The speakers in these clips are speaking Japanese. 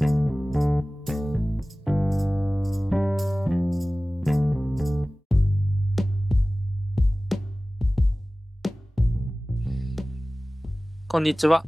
こんにちは。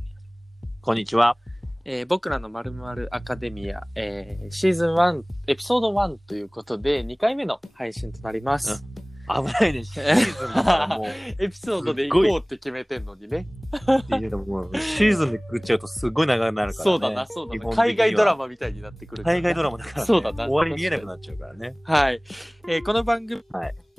こんにちは。えー僕らのまるまるアカデミア、えーシーズン1、エピソード1ということで、2回目の配信となります。危ないね。シーズンだからもう、エピソードで行こうって決めてんのにね。っていうのもうシーズンで食っちゃうとすごい長くなるから、ね。そうだな、そうだな。海外ドラマみたいになってくるから海外ドラマだから、ね。そうだな終わり見えなくなっちゃうからね。はい。えーこの番組はい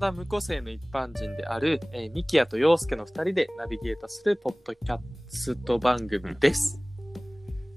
は無個性の一般人である、えーミキヤとヨウスケの二人でナビゲートするポッドキャスト番組です。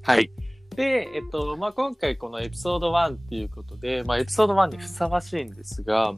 はい。はいで、えっと、まあ、今回このエピソード1っていうことで、まあ、エピソード1にふさわしいんですが、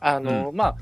あの、ま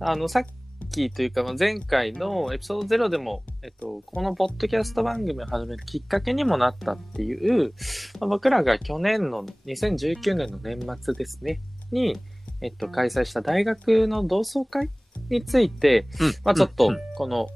あ、あの、さっきというか、まあ前回のエピソード0でも、えっと、このポッドキャスト番組を始めるきっかけにもなったっていう、まあ僕らが去年の2019年の年末ですね、に、えっと、開催した大学の同窓会について、うん。まあちょっとうん、この、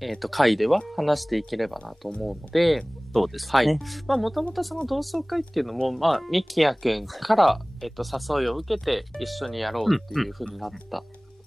えっと、会では話していければなと思うので、そうです、ね。はい。まあもともとその同窓会っていうのも、まあ、ミキヤくんから、えっと、誘いを受けて一緒にやろうっていうふうになった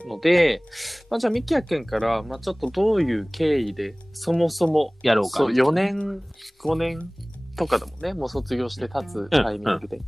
ので、まあじゃあミキヤくんから、まあちょっとどういう経緯で、そもそも、やろうか。そう、4年、5年とかでもね、もう卒業して立つタイミングで、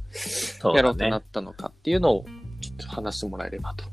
やろうとな。ったのかっていうのを、ちょっと話してもらえればと。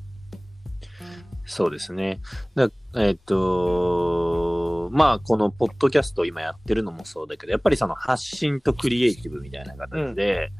そうですね。だえっ、と、まあ、このポッドキャストを今やってるのもそうだけど、やっぱりその発信とクリエイティブみたいな形で、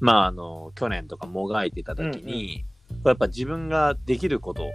まあ、あの、去年とかもがいてた時に、やっぱ自分ができることを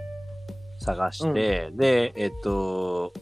探して、で、えっ、と、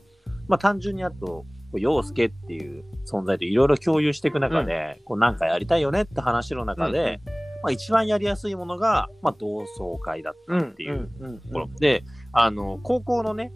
まあ、単純にあと、陽介っていう存在といろいろ共有していく中で、こうなんかやりたいよねって話の中で、まあ一番やりやすいものが、まあ同窓会だったっていううんところ。で、あの、高校のね、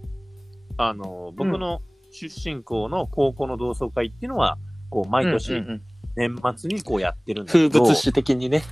あの、僕の出身校の高校の同窓会っていうのは、こう、毎うん年年末にこうやってるんだけど、風物詩的にね。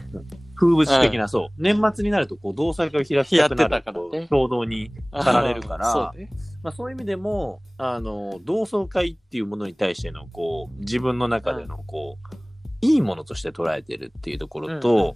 風物詩的な、そう。年末になると、こう、同窓会を開きたくなるからね衝動に駆られるから、そうね。まあそういう意味でも、あの、同窓会っていうものに対しての、こう、自分の中での、こう、いいものとして捉えてるっていうところと、うんうん。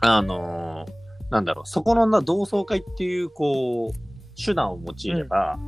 あの、なんだろう、そこのな同窓会っていう、こう、手段を用いれば、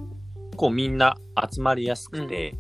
こう、みんな集まりやすくて、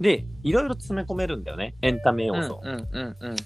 で、いろいろ詰め込めるんだよね、エンタメ要素。うんうんうんうん。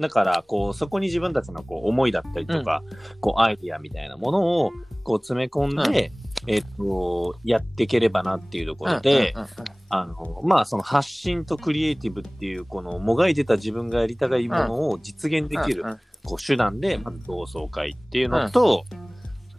だから、こう、そこに自分たちのこう思いだったりとか、こう、アイディアみたいなものを、こう、詰め込んで、えっと、やっていければなっていうところで、うんうんうんあの、まあ、その発信とクリエイティブっていう、この、もがいてた自分がやりたいものを実現できるうん、うん。こう、手段で、まず同窓会っていうのと、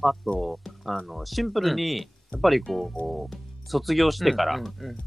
あと、あの、シンプルに、やっぱりこう、卒業してから、うんうんうん。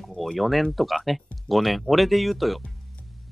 こう、4年とかね、5年、俺で言うとよ、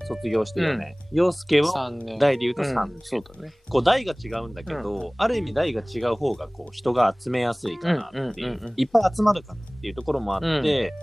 卒業して4年、洋介は。代で言うと3うん。年。そうだね。こう、代が違うんだけど、ある意味代が違う方が、こう、人が集めやすいかなっていう、いっぱい集まるかなっていうところもあって、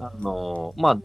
あのーまあ、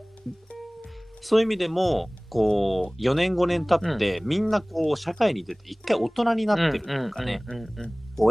そういう意味でも、こう、4年5年経って、みんなこう、社会に出て一回大人になってるとかね、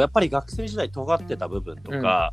やっぱり学生時代尖ってた部分とか、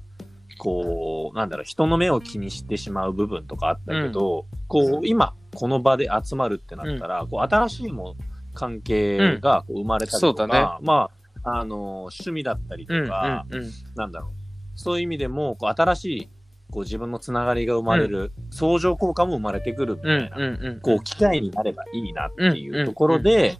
こう、なんだろう、人の目を気にしてしまう部分とかあったけど、こう、今、この場で集まるってなったら、こう、新しいもん関係がこう生まれたりとか、そうだね。まあ、あの、趣味だったりとうんか、うんうん。なんだろう、そういう意味でも、こう、新しい、こう、自分のつながりが生まれる、相乗効果も生まれてくるみたいな、うんうんうん。こう、機会になればいいなっていうところで、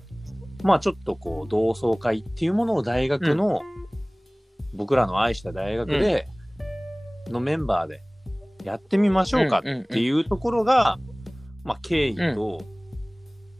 まあちょっとこう、同窓会っていうものを大学の、僕らの愛した大学で、のメンバーでやってみましょうかっていうところが、まあ経緯と、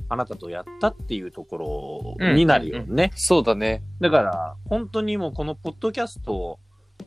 あなたとやったっていうところになるよね。そうだね。だから、本当にもうこのポッドキャスト、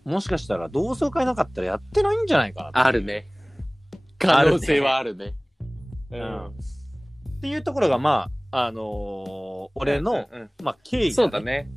もしかしたら同窓会なかったらやってないんじゃないかなあるね。可能性はあるね。うんっていうところが、まあ、あのー俺の、うんうんまあ、経緯そうだね。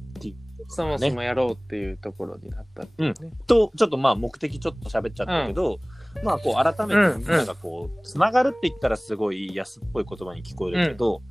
そもそもやろうっていうところになったっていうね。と、ちょっとまあ目的ちょっと喋っちゃったけど、まあこう改めうんて、なんかこう、つながるって言ったらすごい安っぽい言葉に聞こえるけど、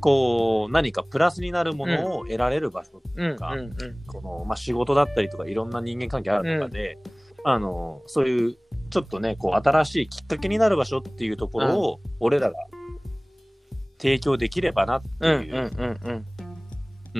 こう、何かプラスになるものを得られる場所ってうんいうか、うんうんこの、まあ仕事だったりとかいろんな人間関係ある中で、あの、そういう、ちょっとね、こう、新しいきっかけになる場所っていうところを、俺らが提供できればなってうんうんいう、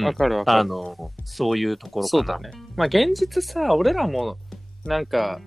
わかるわかる。あの、そういうところかな。そうだね。まあ現実さ、俺らも、なんか、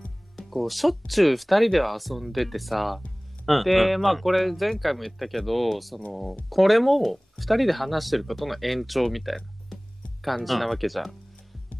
こう、しょっちゅう二人では遊んでてさ、うん。で、うんまあこれ前回も言ったけど、その、これも二人で話してることの延長みたいな感じなわけじゃん。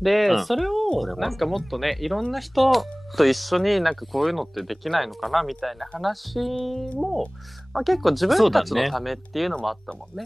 で、うんそれを、なんかもっとね、いろんな人と一緒になんかこういうのってできないのかなみたいな話も、まあ結構自分たちのためっていうのもあったもんね。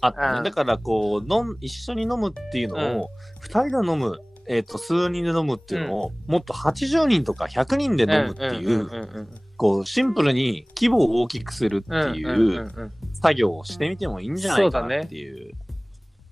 あったね。うんだから、こう、飲ん、一緒に飲むっていうのを、二、人で飲む、えっ、と、数人で飲むっていうのを、もっと80人とか100人で飲むっていう、んんうんこう、シンプルに規模を大きくするってうんうんいう、うんうん作業をしてみてもいいんじゃないかなっていう。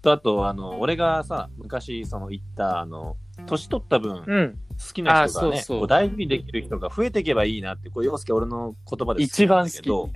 と、あと、あの、俺がさ、昔、その言った、あの、年取った分、好うん。きな人がね、あそう大事にできる人が増えていけばいいなって、こう、洋介俺の言葉で一番好き。けど、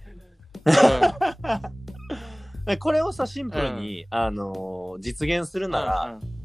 これをさ、シンプルに、あの、実現するなら、うんうん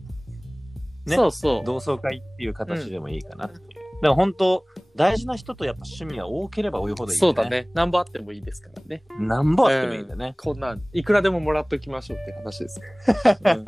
ねそうそう。同窓会っていう形でもいいかなっていう。だから本当、大事な人とやっぱ趣味が多ければ多いほどいい、そうだ。ね。何本あってもいいですからね。何本あってもいいんだね。こんなん、いくらでももらっときましょうって話です。うん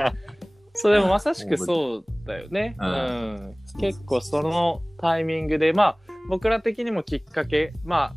それもまさしくそうだよね。ううんん。結構そのタイミングで、まあ、僕ら的にもきっかけ、まあ、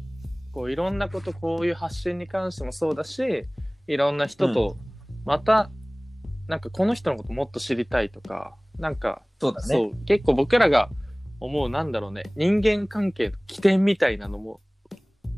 こういろんなこと、こういう発信に関してもそうだし、いろんな人と、また、なんかこの人のこともっと知りたいとか、なんか、そうだそう、結構僕らが思う、なんだろうね、人間関係の起点みたいなのも、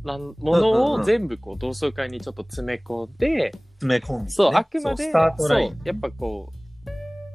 なんものを全部こう同窓会にちょっと詰め込んで、詰め込んでね、そう、あくまで、そうやっぱこう、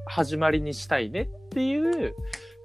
始まりにしたいねっていう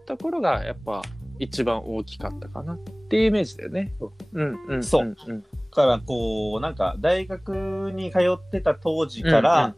ところが、やっぱ一番大きかったかなっていうイメージだよね。うん、うん、そう。うん、からこうなんか大学に通ってた当時から、うんうん。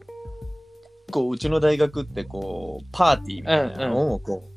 こううちの大学ってこうパーティーみたいなのをこ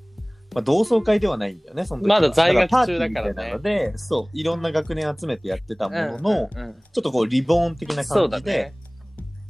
う、まあ、同窓会ではないんだよねその時は。まだ在学中だからねなのでそういろんな学年集めてやってたものの、うんうんうん。ちょっとこうリボーン的な感じでね。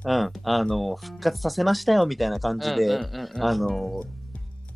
うん、あの復活させましたよみたいな感じで、うんうんうんうん。あの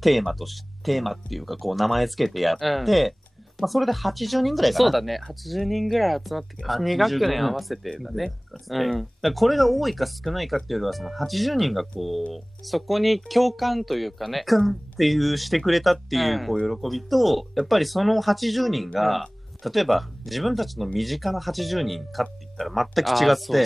テーマとしテーマっていうかこう名前つけてやって、まあ、それで80人ぐらいかなそうだね。80人ぐらい集まってきた。80 2学年合わせてだね。ううんん。だこれが多いか少ないかっていうよりはその80人がこうそこに共感というかね。くんっていうしてくれたっていうこう喜びと、やっぱりその80人が、例えば自分たちの身近な80人かって言ったら全く違って、そう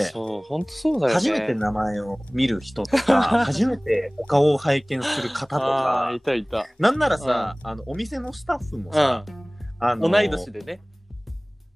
そう、本当そうだよね。初めて名前を見る人とか、初めてお顔を拝見する方とかいたいた。なんならさ、あの、お店のスタッフもさ、あうん。の同い年でね。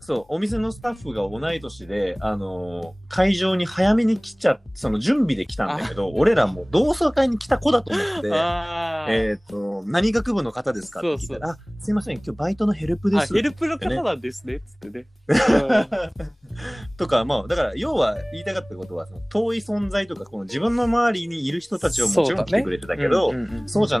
そう、お店のスタッフが同い年で、あのー会場に早めに来ちゃその準備で来たんだけど、俺らもう同窓会に来た子だと思って、あー。えっ、と、何学部の方ですかって聞いたら、あ、すいません、今日バイトのヘルプであ、す。ヘルプの方なんですね、つってね。とか、まあ、だから、要は言いたかったことは、その遠い存在とか、この自分の周りにいる人たちをもちろん来てくれてたけど、うんうんうんそうじゃ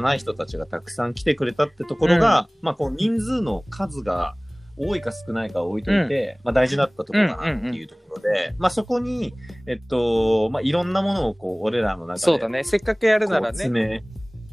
ない人たちがたくさん来てくれたってところが、まあ、こう人数の数が多いか少ないかは置いといて、まあ、大事だったところかなっていうところで、まあ、そこに、えっと、まあ、いろんなものをこう、俺らの中で、そうだね。せっかくやるならね。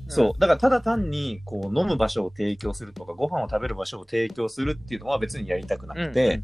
そう。だからただ単に、こう、飲む場所を提供するとか、ご飯を食べる場所を提供するっていうのは別にやりたくなくて、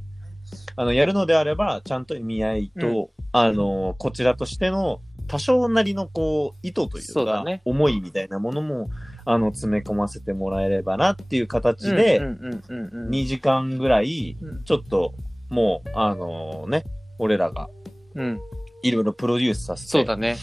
あの、やるのであれば、ちゃんと意味合いと、うんあの、こちらとしての多少なりの、こう、意図というか、ね思いみたいなものも、あの、詰め込ませてもらえればなっていう形で、うんうんうんうんうん2時間ぐらい、うんちょっと、もう、あのね、俺らがうん。いろいろプロデュースさせて、そうだね。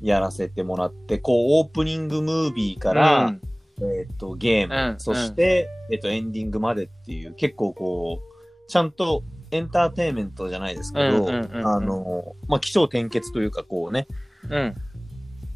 やらせてもらって、こう、オープニングムービーから、うんえっ、と、ゲーム、うんそして、えっ、と、エンディングまでっていう、結構こう、ちゃんとエンターテインメントじゃないですけど、あの、まあ、気象転結というか、こうね、うん。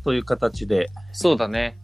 そういう形でそうだね。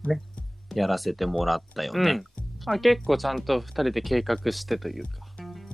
やらせてもらったよねうん。。まあ、結構ちゃんと二人で計画してというか。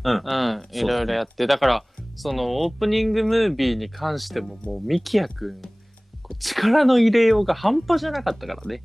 うんうん。いろいろやって。だから、そのオープニングムービーに関してももう、ミキヤくん、力の入れようが半端じゃなかったからね。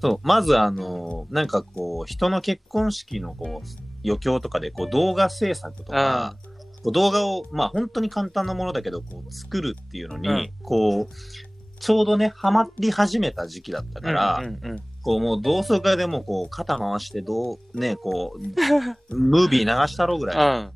そう、まずあの、なんかこう、人の結婚式のこう、余興とかで、こう、動画制作とか、こう動画を、まあ本当に簡単なものだけど、こう、作るっていうのに、うんこう、ちょうどね、ハマり始めた時期だったから、うんうんうんこうもう同窓会でもこう肩回してどうねこう ムービー流したろうぐうらいん。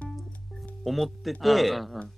思ってて、うんうんうん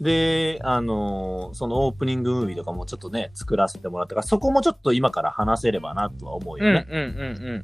であのーそのオープニングムービーとかもちょっとね作らせてもらったからそこもちょっと今から話せればなとは思うよね、うんうんうん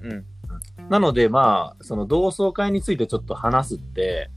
うんうん。なのでまあその同窓会についてちょっと話すって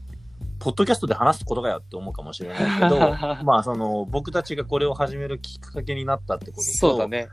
ポッドキャストで話すことかよって思うかもしれないけど まあその僕たちがこれを始めるきっかけになったってこととそうだね。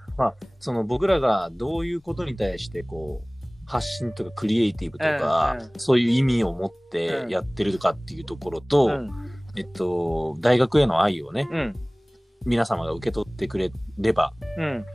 その僕らがどういうことに対してこう発信とかクリエイティブとか、うんうんそういう意味を持ってやってるかっていうところと、うん。えっと、大学への愛をね、うん。皆様が受け取ってくれれば、うん。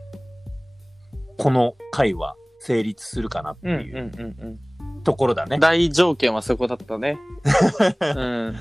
この会は成立するかなってうん。うん。いううん。ところだね。大条件はそこだったね。うん。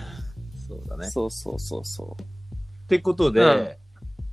そうだね。そうそうそうそってことで、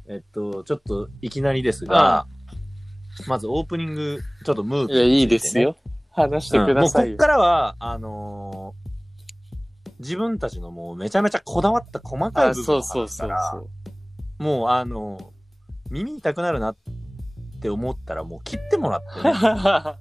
えっと、ちょっといきなりですが、まずオープニング、ちょっとムーう。ビー、いや、いいです。よ。話してくださいよもうこっ。からは、あのー自分たちのもうめちゃめちゃこだわった細かいあ、部分をそうそう話すから、そうそう。もうあのー耳痛くなるなって思ったらもう切ってもらってね、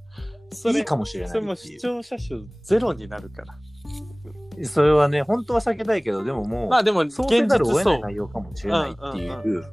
それいいかもしれなそれも。視聴者数ゼロになるから。それはね、本当は避けたいけど、でももう、まあでも、現そうせざるを実そう得ない。内容かもしれないっていう、うんうん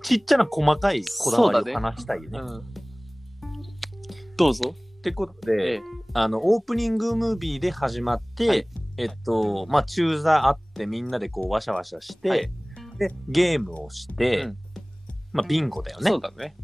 ちっちゃな細かいこだわりを話したいよね。うん。どうぞ。ってことで、ええあの、オープニングムービーで始まって、はいえっと、まあ、中座あってみんなでこう、ワシャワシャして、はいで、ゲームをして、うんまあ、ビンゴだよねそう。だね。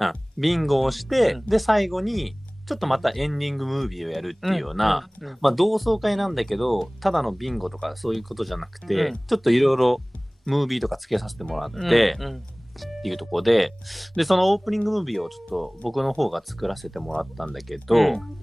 うん。ビンゴをして、うん。で、最後に、ちょっとまたエンディングムービーをやるっていうような、うん。うん。まあ、同窓会なんだけど、ただのビンゴとかそういうことじゃなくて、うん。ちょっといろいろムービーとか付けさせてもらって、っていうところで、で、そのオープニングムービーをちょっと僕の方が作らせてもらったんだけど、うん。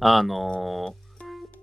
あのー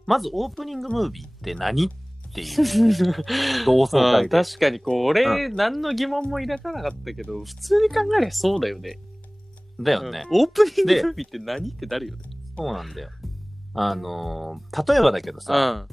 まずオープニングムービーって何っていう 同窓うん会で。確かにこう、俺、何の疑問も抱かなかったけど、普通に考えりゃそうだよね。だよね、うんオープニングでムービーって何ってなるよね。そうなんだよ。あのー例えばだけどさ、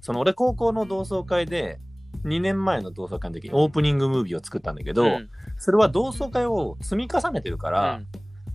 その俺高校の同窓会で、2年前の同窓会の時にオープニングムービーを作ったんだけど、うんそれは同窓会を積み重ねてるから、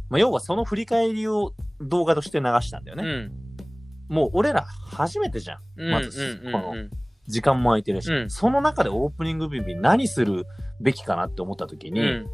まあ、要はその振り返りを動画として流したんだよね。うん。もう俺ら初めてじゃん。うん。まずうんうんこのうん時間も空いてるし、うんその中でオープニングビー何するべきかなって思った時に、うん。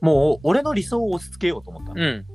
もう俺の理想を押し付けようと思ったの。うん。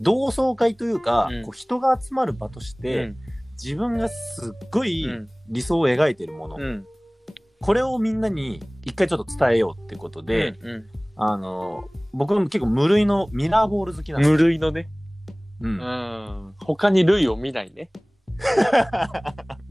同窓会というか、うんこう人が集まる場として、自分がすっごいうん理想を描いてるもの、うん。これをみんなに一回ちょっと伝えようってことで、うんあの、僕も結構無類のミラーボール好きなんです無類のね。うんうん。他に類を見ないね。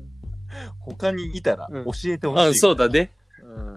他にいたらうん。教えてほしい、うん、そうだね。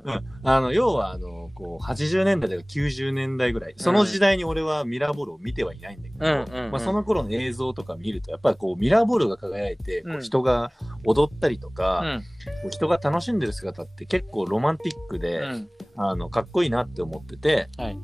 うん。あの、要は、あの、こう、80年代とか90年代ぐらい、その時代に俺はミラーボールを見てはいないんだけど、うんうんうん。まあ、その頃の映像とか見ると、やっぱりこう、ミラーボールが輝いて、こううん人が踊ったりとうか、う人が楽しんでる姿って結構ロマンティックうで、ん。あの、かっこいいなって思ってて、はいはい。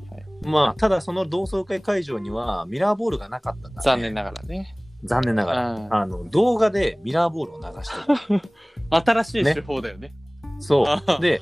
まあ、ただその同窓会会場にはミラーボールがなかったから、ね、残念ながらね。残念ながら。うんあの、動画でミラーボールを流してる。新しい手法だよね。そあう。で、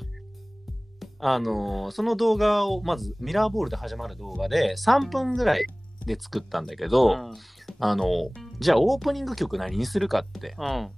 あのーその動画を、まず、ミラーボールで始まる動画で、3分ぐらいで作ったんだけど、うん。あのーじゃあオープニング曲何にするかって。うん。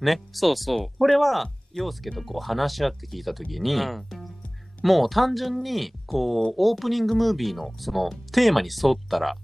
ね。そうそこれは、陽介とこう話し合って聞いたときう。に、うん。もう単純に、こう、オープニングムービーの、その、テーマに沿ったら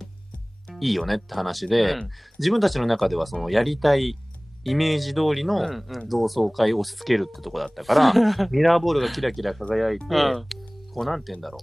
いいよねって話で、うん自分たちの中では、その、やりたいイメージ通りうのんうん同窓会を押し付けるってとこだったから、ミラーボールがキラキラ輝いて、うん。こう、なんて言うんだろ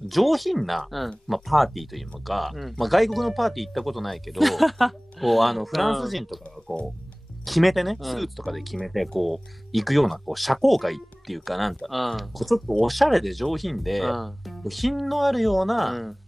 う。上品な、うん。まあ、パーティーというのか、うんまあ、外国のパーティー行ったことないけど、こう、あの、フランス人とかがこう、決めてね、うんスーツとかで決めて、こう、行くような、こう、社交会っていうかなんだ、うん。こう、ちょっとおしゃれで上品で、うん。品のあるようう。なん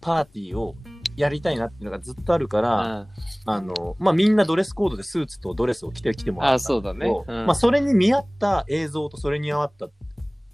パーティーをやりたいなっていうのがずっとあるから、あの、まあ、みんなドレスコードでスーツとドレスを着てきてもらったあ、そうだね。うんまあ、それに見合った映像とそれに合った、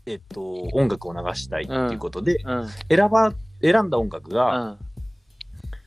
えっと、音楽を流したいっていうことで、うん。選ば、選んだ音楽うが、ん。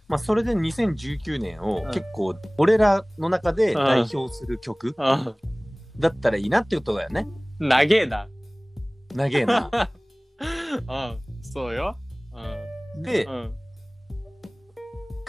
まあ、それで2019年をうん結構、俺らの中で代表する曲うん。だったらいいなってことだよね。長えな。長えな。うん。そうよ。うん。で、うん。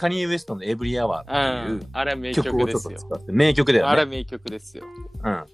カニエ・ウエストのエブリアワーっていううん。あれは名曲をちょっ。と使って、名曲だよね。あれは名曲ですよ。うん。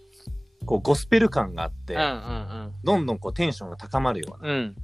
こう、ゴスペル感があってうん、うんどんどんこうテンションが高まるような。うん。うん。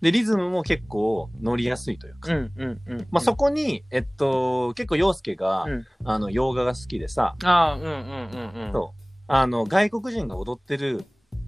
で、リズムも結構乗りやすいというか。うんうんうん。まあ、そこに、えっと、結構洋介が、うんあの、洋画が好きでさ、ああ、うんうんうんうん。そうあの、外国人が踊ってる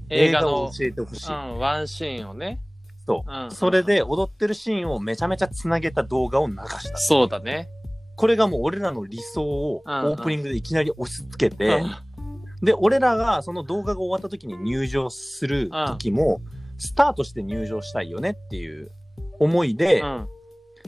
映画を教えてほしい。うん、ワンシーンをね。そう、うんそれで踊ってるシーンをめちゃめちゃつなげた動画を流した。そうだね。これがもう俺らの理想をオうんうんープニングでいきなり押し付けて、で、俺らがその動画が終わった時に入場する時も、スタートして入場したいよねっていう思いで、うん。うん。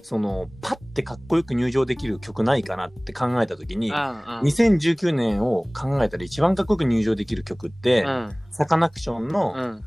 その、パッてかっこよく入場できる曲ないかなって考えた時に、うん。2019年を考えたら一番かっこよく入場できる曲って、うん。サカナクションの、うん。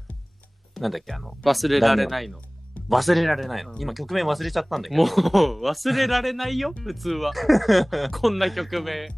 なんだっけ、あの、忘れられないの。忘れられないの。うん今曲名忘れちゃったんだけもどう、、忘れられないよ、普通は。こんな曲名。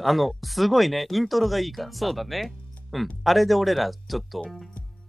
あの、すごいね、イントロがいいからさそうだね。うん。あれで俺らちょっと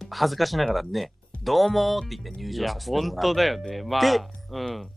恥ずかしながらね、どうもーって言って入いや場さ、せてもら本う当だよね。まであ、うん。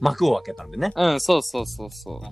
幕を開けたんでね。うん、そうそうそうそ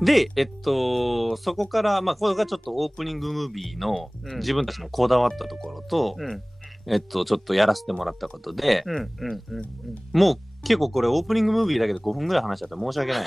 う。で、えっと、そこから、まあ、これがちょっとオープニングムービーのうん自分たちのこだわったところと、うん。えっと、ちょっとやらせてもらったことで、うん、うん、うん、もう結構これオープニングムービーだけで5分ぐらい話しちゃって申し訳ない。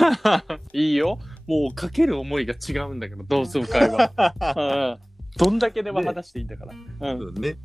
うん。いいよ。もうかける思いが違うんだけど、同窓会は。うんどんだけでも話していいんだから。うん。ね。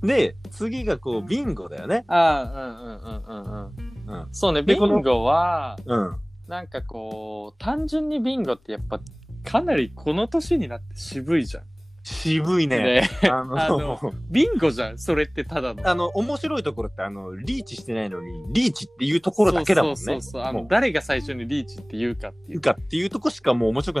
で、次がこう、ビンゴだよね。ああ、うんうんうんうんうん。うん。そうね、ビンゴは、うん。なんかこう、単純にビンゴってやっぱ、かなりこの年になって渋いじゃん。渋いね。ねあの、あのビンゴじゃん、それってただの。あの、面白いところって、あの、リーチしてないのに、リーチっていうところだけだもんね。そうそうそうあの誰が最初にリーチって言うかっていう。かっていうとこしかもう面白く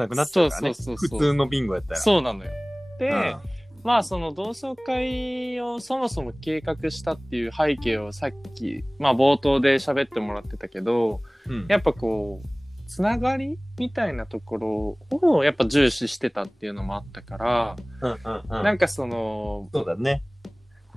なくなっちゃうからね。そうそうそうそう普通のビンゴやったら。そうなのよ。で、うんまあその同窓会をそもそも計画したっていう背景をさっき、まあ冒頭で喋ってもらってたけど、うんやっぱこう、つながりみたいなところをやっぱ重視してたっていうのもあったから、うんうんうんなんかその、そうだね。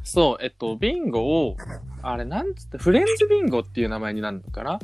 そう、えっと、ビンゴを、あれなんつって、フレンズビンゴっていう名前になるのかな？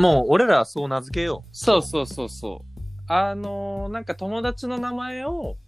もう、俺らはそう名付けよそうそうそうそう。あのーなんか友達の名前を、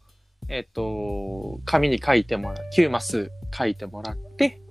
えっと、紙に書いてもらう、9マス書いてもらって、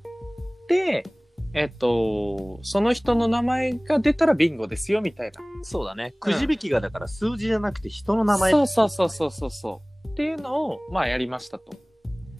で、えっと、その人の名前が出たらビンゴですよ、みたいな。う。そうだね。くじ引きがだから数字じゃなくて人の名前。そうそうそうそうそうそう。っていうのを、まあやりましたと。で、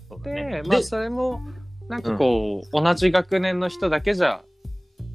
そうだね。まあでそれも、なんかこう、同じ学年の人だけじゃ、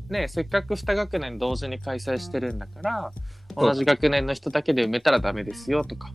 ね、せっかく2学年同時に開催してるんだから、そう同じ学年の人だけで埋めたらダメですよとか。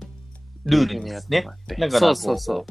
ルールにですね。だだからそうそうそ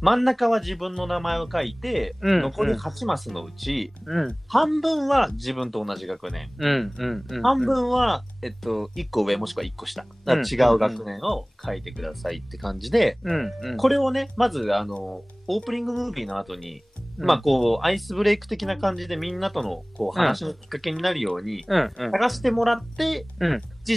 真ん中は自分の名前を書いて、うん残り8マスのうち、う。うん。半分は自分と同じ学年。うん。うん。うん。半分は、えっと、1個上もしくは1個下。違う学年を書いてくださいって感じで、うん。うん。これをね、まず、あの、オープニングムービーの後に、うんまあ、こう、アイスブレイク的な感じでみんなとの、こう、話のきっかけになるように、うん。うん。探してもらって、うん1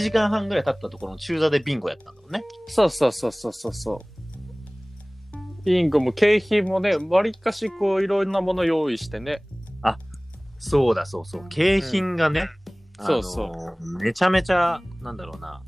時間半ぐらい経ったところの中座でビンゴやったんだもんね。そうそうそうそうそうそう。ビンゴも景品もね、わりかしこういろんなもの用意してね。そうだ、そうそう。景品がね、んあのそうめちゃめちゃ、なんだろうな。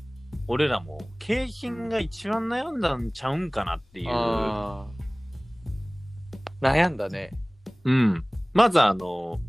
俺らも、景品が一番悩んだんちゃうんかなっていう。あー悩んだね。うん。まずあの、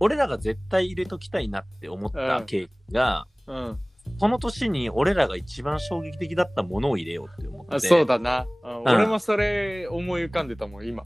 俺らが絶対入れときたいなって思ったうんケーキが、うん。その年に俺らが一番衝撃的だったものを入れようって思って。あそうだな、俺もそれ思い浮かんでたもん、今。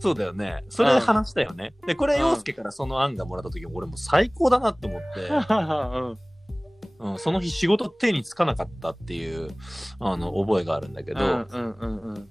そうだよね。それで話したよね。で、これ、うん洋介からその案がもらった時、俺も最高だなって思って、うん。うん、その日仕事手につかなかったっていう、あの、覚えがあるんだけど、うんうんうんうん。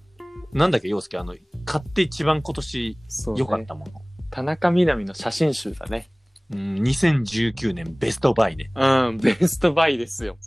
なんだっけ、洋介、あの、買って一番今年。良かったもの。田中みな実の写真集だね。うん、2019年ベストバイね。うん、ベストバイですよ。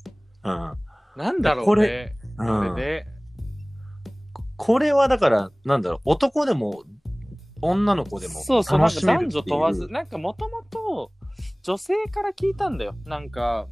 うん。なんだろうね。これこうんれね。これはだから、なんだろう、男でも、女の子でもそうそう、なんか楽しめるっていう。男女問わず、なんかもともと女性から聞いたんだよ。なんか、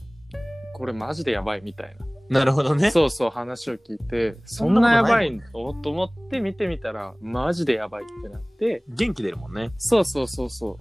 これマジでやばいみたいな。なるほどね。そうそう話を聞いて、そんなやばいのと思って見てみたら、マジでやばいってなって、元気出るもんね。そうそうそうそ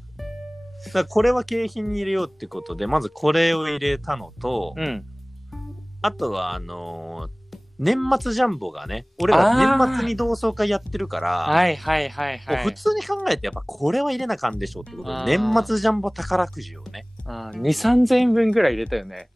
だからこれは景品に入れようってことで、まずこれを入れたのと、うん。あとは、あのー年末ジャンボがね、俺ら年末に同窓会やってるから、はいはいはいはい。普通に考えてやっぱこれは入れなあかんでしょってことで、年末ジャンボ宝くじをね。あー2、3000円分ぐらい入れたよね。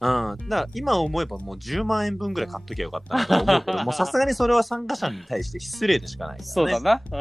うん。だから今思えばもう10万円分ぐらい買っときゃよかったなと思うけど、もうさすがにそれは参加者に対して失礼でしかないからね。そうだな。う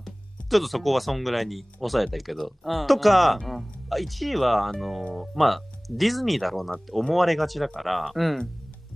ん。ちょっとそこはそんぐらいに抑えたけど、うんとかうんうんあ1位は、あのーまあ、ディズニーだろうなって思われがちだから、うん。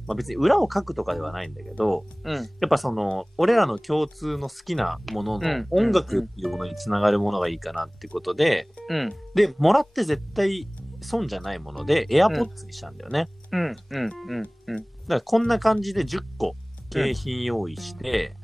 まあ別に裏を書くとかではないんだけど、うん。やっぱその、俺らの共通の好きなもののうん音楽っていうものにつながるものがいいかなってことで、うん。で、もらって絶対損じゃないもので、AirPods にしたんだよね。うん。うん。うん。うん。だからこんな感じで10個景品用意して、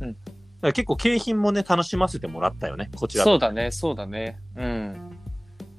うんだから結構景品もね、楽しませてもらったよね、こちら。そうだね、そうだね。うん。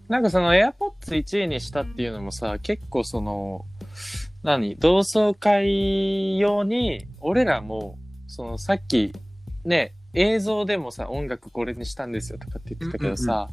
なんかその AirPods 1位にしたっていうのもさ、結構その、何？同窓会用に、俺らも、そのさっき、ね、映像でもさ、音楽これにしたんですよとかって言ってたけどさ、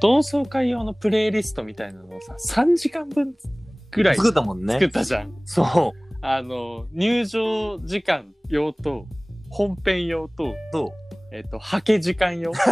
同窓会用のプレイリストみたいなのをさ、3時間分ぐらい作ったもんね作。ったじゃん。そう。あの、入場時間用と、本編用と、そえっ、と、はけ時間用。う。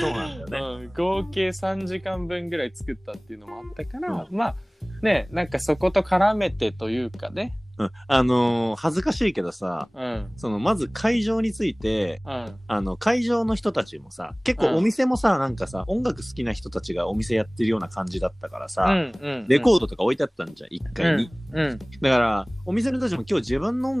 そうなんだよね。うん、合計3時間分ぐらい作ったっていうのもあったから、まあねなんかそこと絡めてというかね。うん。あのー恥ずかしいけどさ、うん。その、まず会場について、うん。あの、会場の人たちもさ、結構お店もさ、なんかさ、音楽好きな人たちがお店やってるような感じだったからさ、うんうんレコードとか置いてあったんじゃん、一階に。うんだから、お店の人たちも今日自分の音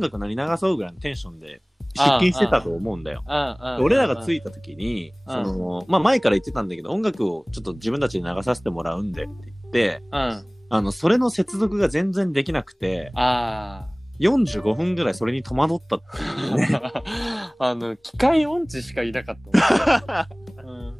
楽何流そうぐらいのテンションで出勤してたと思うんだよ。うん俺らが着いた時に、うん。その、まあ前から言ってたんだけど、音楽をちょっと自分たちに流させてもらうんでって言って、うんあの、それの接続が全然できなくて、あ45分ぐらいそれに戸惑ったっていうね。あ あの機械音痴しかいなかったもん、うん、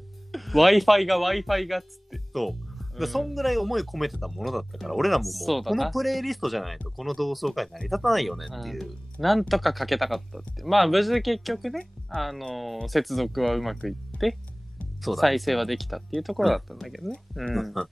Wi-Fi が Wi-Fi がっつって、そう。うんそんぐらい思い込めてたものだったから、俺らももう、このプレイリストじゃないと、この同窓会成り立たないよねっていう。なんとかかけたかったってまあ無事結局ねあのー接続はうまくいって。再生はできたっていうところだったんだけどね。ううんうんん。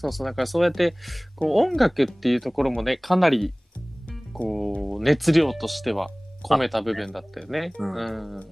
そうそう。だからそうやって、こう音楽っていうところもね、かなり、こう、熱量としては込めた部分だったよね。ううんん。っ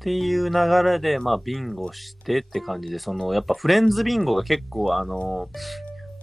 ていう流れで、まあ、ビンゴしてって感じで、その、やっぱフレンズビンゴが結構、あの、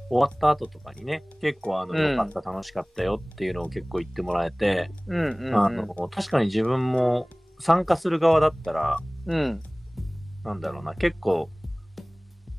終わった後とかにね、結構、あの、うんよかった、楽しかったよっていうのを結構言ってもらえて、うんうん、うん。あの、確かに自分も参加する側だったら、うん。なんだろうな、結構、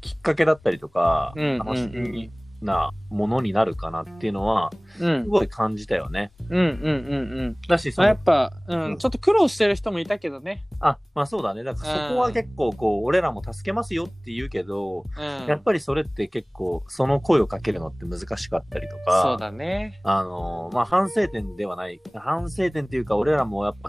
きっかけだったりとか、楽しなものになるかなっていうのは、うんす。ごい感じたよね。うんうんうんうん。だし、そまあ、やのっぱ、うん、うんちょっと苦労してる人もいたけどね。あ、まあそうだね。だからそこは結構こう、俺らも助けますよって言うけど、うん。やっぱりそれって結構、その声をかけるのって難しかったりとか、そうだね。あのーまあ反省点ではない、反省点っていうか、俺らもやっぱ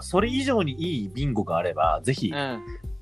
それ以上にいいビンゴがあれば、ぜひうん。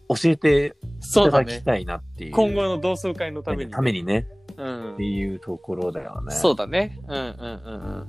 教えていそうだね。ただきたいなっていう。今後の同窓会のために、ためにね、うんって。いうところだよね。そうだね。うんうんうん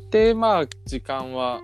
うん。で、まあ、時間は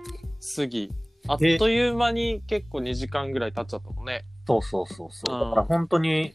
過ぎ、あっという間に結構2時間ぐらい経っちゃったもんね。そうそうそうそう。うんだから本当に、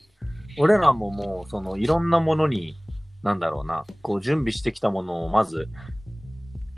俺らももう、その、いろんなものに、なんだろうな、こう、準備してきたものを、まず、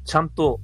ちゃんと、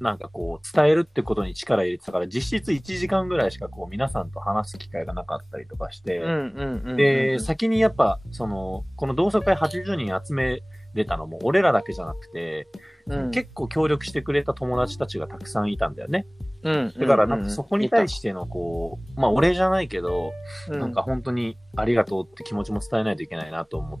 なんかこう、伝えるってことに力入れてたから、実質1時間ぐらいしか、こう、皆さんと話す機会がなかったりとかして、うんうんうんうん。で、先にやっぱ、その、この同窓会80人集めれたのも、俺らだけじゃなくて、うん、結構協力してくれた友達たちがたくさんいたんだよね。うん、だから、なんかそこに対しての、こう、まあ、俺じゃないけど、てなんか、本当にありがとうって気持ちも伝えないといけないなと思っ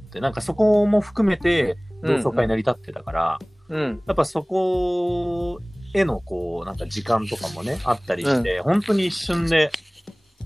て、なんかそこも含めて同窓会成り立ってたから、うん、やっぱそこへのこう、なんか時間とかもね、あったりして、本当に一瞬で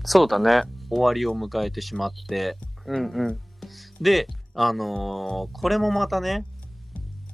そうだね。終わりを迎えてしまって、うんうん。で、あのーこれもまたね、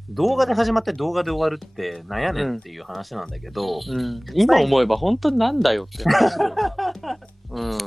動画で始まって動画で終わるってなんやねんっていう話なんだけど、うん、今思えば本当になんだよって。うん。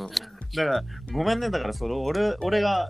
だから、ごめんね、だからそれ、俺、俺が、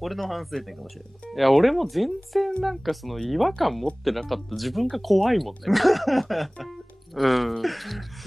俺の反省点かもしれない。いや、俺も全然なんかその違和感持ってなかった自分が怖いもんね。うん。うんそ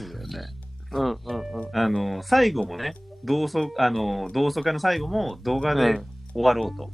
うだよね。うんうん。あの、最後もね、同窓、あの、同窓会の最後も動画で終わろうと。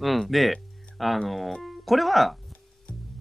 うん。で、あの、これは、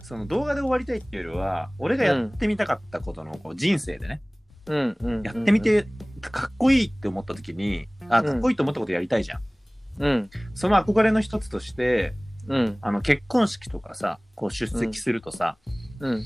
その動画で終わりたいっていうよりは、俺がやってみたかったことのこう人生でね、うん。うん。やってみて、かっこいいって思った時に、あ、かっこいいと思ったことやりたいじゃん。うん。その憧れの一つとして、うん。あの、結婚式とかさ、こう出席するとさ、うん。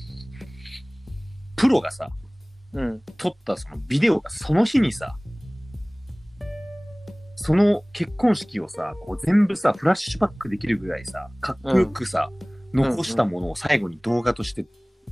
プロがさ、うん。撮ったそのビデオがその日にさ、その結婚式をさ、こう全部さ、フラッシュバックできるぐらいさ、かっこよくさ、残したものを最後に動画として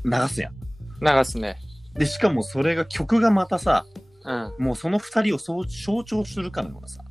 流すやん。流すね。で、しかもそれが曲がまたさ、うん。もうその二人を象徴するかのようなさ。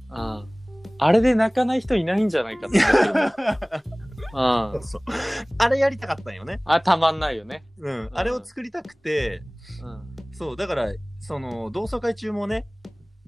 うん。あれで泣かない人いないんじゃないかって。そうあれやりたかったんよね。あ、たまんないよね。うん。あれを作りたくて、うん。そう、だから、その、同窓会中もね、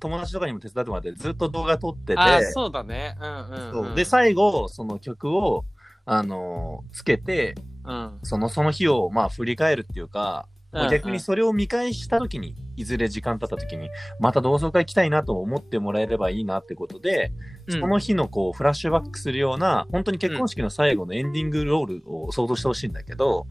友達とかにも手伝ってもらって、ずっと動画撮ってて、あ、そうだね。うんうん、うん。そうで、最後、その曲を、あのーつけて、うん。その、その日を、まあ、振り返るっていうか、うん逆にそれを見返した時に、いずれ時間経った時に、また同窓会来たいなと思ってもらえればいいなってことで、うん。その日のこう、フラッシュバックするような、本当に結婚式の最後のエンディングロールを想像してほしいんだけど、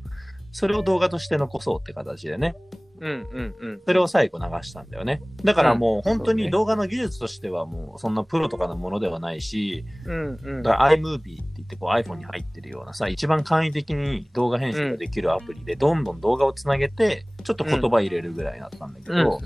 それを動画として残そうって形でね、うんうんうん。それを最後流したんだよね。だからもう本当に動画の技術としてはもうそんなプロとかのものではないし、うんうん。だから iMovie って言ってこう iPhone に入ってるようなさ、一番簡易的に動画編集ができるアプリでどんどん動画をつなげて、ちょっと言葉入れるぐらいだったんだけど。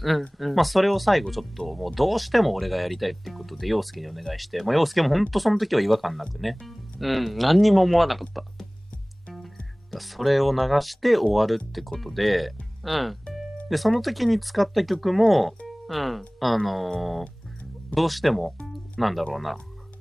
まあそれを最後ちょっともうどうしても俺がやりたいってことで陽介にお願いして、まあ陽介も本当その時は違和感なくね、うん。何にも思わなかった。それを流して終わるってことで、うん。で、その時に使った曲も、うん。あのーどうしても、なんだろうな、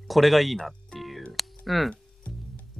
これがいいなっていう、うん。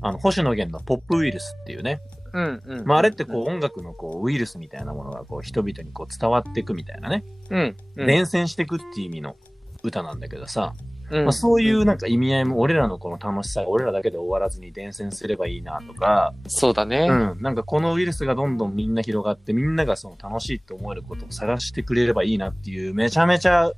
あの、星野源のポップウイルスっていうね、うんうん。まあ、あれってこう音楽のこうウイルスみたいなものがこう人々にこう伝わっていくみたいなね、うん。うん。伝染していくっていう意味の歌なんだけどさ、うんまあ、そういうなんか意味合いも俺らのこの楽しさが俺らだけで終わらずに伝染すればいいなとか、そうだね。うん、なんかこのウイルスがどんどんみんな広がってみんながその楽しいと思えることを探してくれればいいなっていうめちゃめちゃ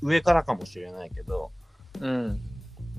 上からかもしれないけど、うん。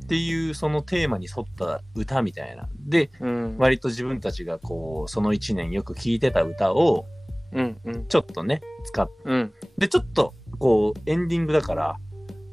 っていうそのテーマに沿った歌みたいな。で、うん。割と自分たちがこう、その一年よく聴いてた歌を、うんうん。ちょっとね、使っうん。で、ちょっと、こう、エンディングだから、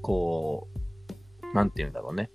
こう、なんて言うんだろうね。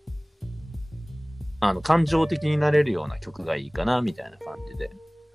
あの、感情的になれるような曲がいいかな、みたいな感じで。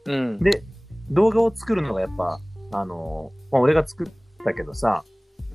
うん。で、動画を作るのがやっぱ、あの、まあ、俺が作ったけどさ、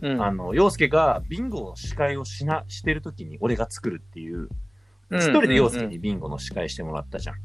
うん。あの、洋介がビンゴの司会をしな、してるときに俺が作るっていう、うん一人で洋介にビンゴの司会してもらったじゃん。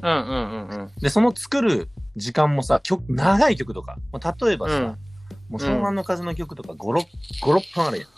うんうんうんうん。で、その作る時間もさ、曲、長い曲とか、まあ例えばさ、うんもう湘南の風の曲とか5、6、5、6分あるやん。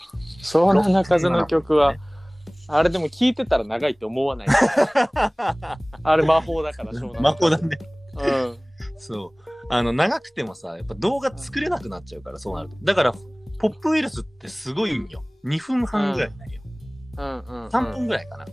湘南の風の曲は、あれでも聞いてたら長いって思わない。あれ魔法だから、湘南の魔法だね。うん。そう。あの、長くてもさ、やっぱ動画作れなくなっちゃうから、そうなると。だから、ポップウイルスってすごいんよ。2分半ぐらいなんよ。うんうん。3分ぐらいかな。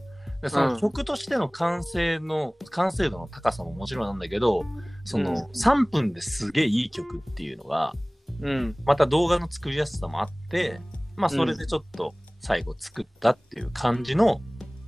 でその曲としての完成の、完成度の高さももちろんなんだけど、その、うん3分ですげえいい曲っていうのが、うん。また動画の作りやすさもあって、まあそれでちょっと最後作ったっていう感じの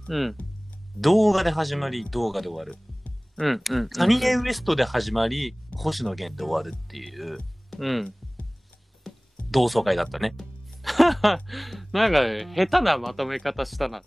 うん。動画で始まり、動画で終わる。うん。うん。カニエ・ウエストで始まり、星野源で終わるっていううん。同窓会だったね。なんか、下手なまとめ方したな。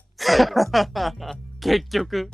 結局。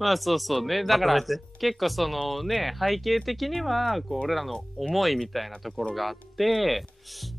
まあそうそうね。だから結構そのね、背景的には、こう、俺らの思いみたいなところがあって、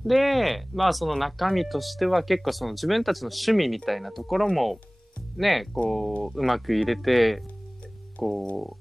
で、まあその中身としては結構その自分たちの趣味みたいなところも、ね、こう、うまく入れて、こ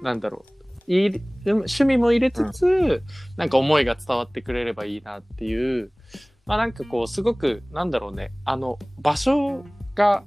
う、なんだろう。いい趣味も入れつつ、なんか思いが伝わってくれればいいなっていう、まあなんかこう、すごく、なんだろうね、あの、場所が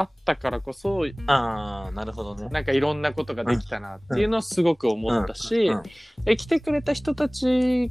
あったからこそ、ああ、なるほどね。なんかいろんなことができたなっていうのをすごく思ったし、うんうんえ来てくれた人たち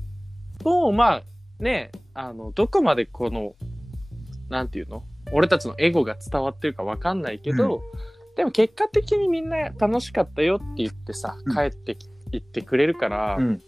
も、まあね、あの、どこまでこの、なんていうの？俺たちのエゴが伝わってるかわかんないけど、でも結果的にみんな楽しかったよって言ってさ、うん帰ってき言ってくれるから、うん。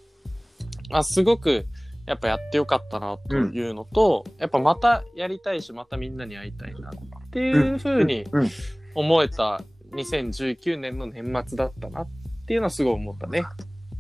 あすごく、やっぱやってよかったなというのと、やっぱまたやりたいし、またみんなに会いたいなっていうふうにうん思えた2019年の年末だったなっていうのはすごい思ったね。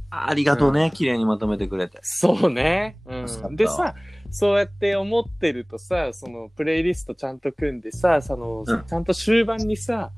ありがとうね、綺麗にまとめてくれて。そうね。うん。でさ、そうやって思ってるとさ、そのプレイリストちゃんと組んでさ、その、うんちゃんと終盤にさ、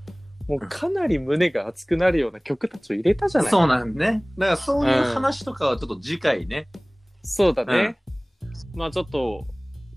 もうかなり胸が熱くなるような曲たちを入れたじゃないそうなんね。だからそういう話とかはちょっと次回ね。そうだね。まあちょっと、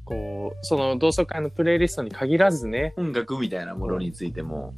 こう、その同窓会のプレイリストに限らずね、音楽みたいなものについても、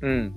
うん、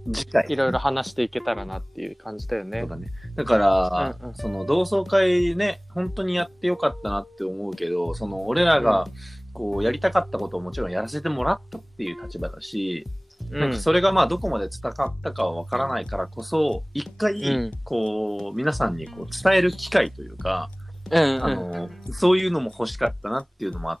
次回。いろいろ話していけたらなっていう感じだよね。ね。だから、うんうん。その同窓会ね、本当にやってよかったなって思うけど、その俺らが、こう、やりたかったことをもちろんやらせてもらったっていう立場だし、うん。なんかそれがまあどこまで伝わったかはわからないからこそ、一回、うん。こう、皆さんにこう伝える機会というか、うんうんあの、そういうのも欲しかったなっていうのもあっ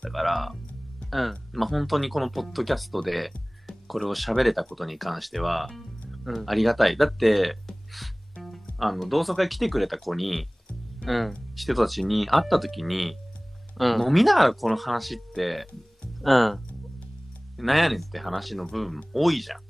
たから、うんまあ本当にこのポッドキャストで、これを喋れたことに関しては、うんありがたい。だって、あの、同窓会来てくれた子に、うん人たちに会った時に、うん飲みながらこの話って、うんなんやねんって話の部分多いじゃん。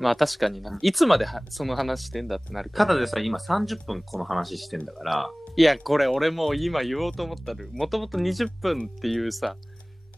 まあ確かにな。いつまではその話してんだってなるから。ただでさ、今30分この話してんだから、いや、これ俺もう今言おうと思ったる。もともと20分っていうさ、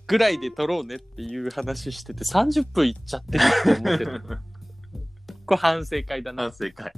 ぐらいで撮ろうねっていう話してて、30分いっちゃってるって思ってる。これ反省会だな。反省会。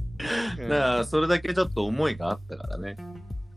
うんだから、それだけちょっと思いがあったからね。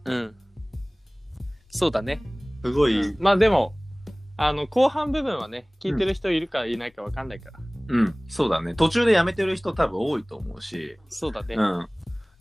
うん。そうだね。すごい、まあでも、あの、後半部分はね、聞いてる人いるかいないかわかんないから。うん、そうだね。途中でやめてる人多分多いと思うし、そうだね。うん。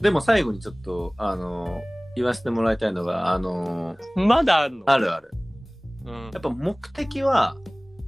でも最後にちょっと、あの言わせてもらいたいのが、あのまだあるの？あるある。うん。やっぱ目的は、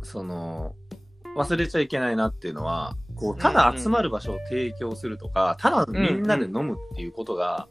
その、忘れちゃいけないなっていうのは、こう、ただ集まる場所を提供するとか、ただみんなで飲むっていうことが、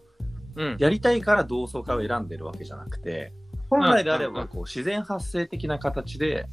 うん。やりたいから同窓会を選んでるわけじゃなくて、本来であれば、うんうんうん。こう、自然発生的な形で、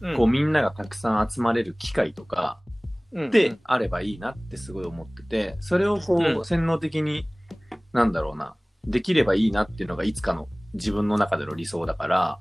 うん。こう、みんながたくさん集まれる機会とか、うん。で、あればいいなってすごい思ってて、それをこう、うん。洗脳的に、なんだろうな、できればいいなっていうのがいつかの自分の中での理想だから、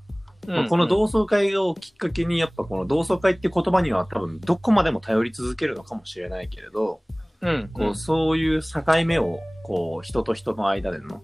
まあこの同窓会をきっかけに、やっぱこの同窓会って言葉には多分どこまでも頼り続けるのかもしれないけれど、うん。こうそういう境目を、こう、人と人の間での、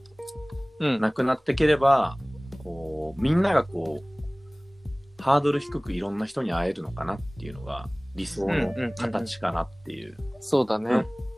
うん。なくなってければ、こう、みんながこう、ハードル低くいろんな人に会えるのかなっていうのが理想の形かなっていう。そうだね。うん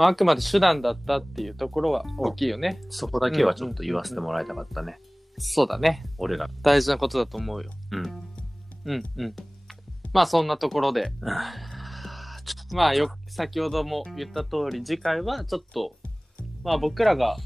まあ、あくまで手段だったっていうところは大きいよね。そこだけはちょっと言わせてもらいたかったね。そうだね。俺ら。大事なことだと思うよ。うん。うんうん。まあそんなところで、まあよ、先ほども言った通り、次回はちょっと、まあ僕らが、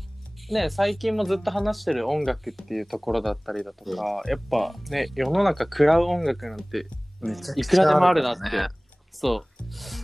ね、最近もずっと話してる音楽っていうところだったりだとか、やっぱね、世の中食らう音楽なんて、とめちゃいくらでもあるなってね。そ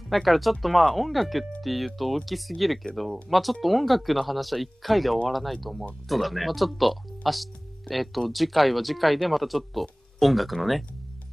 う。だからちょっとまあ音楽っていうと大きすぎるけど、まあちょっと音楽の話は一回で終わらないと思うので。そうだねまあちょっと、明日、えっ、と、次回は次回でまたちょっと、音楽のね。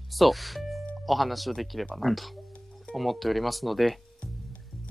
そう、お話をできればなと思っておりますので、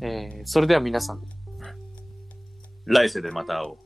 えーそれでは皆さん、来世でまた会おう。